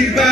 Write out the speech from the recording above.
see back.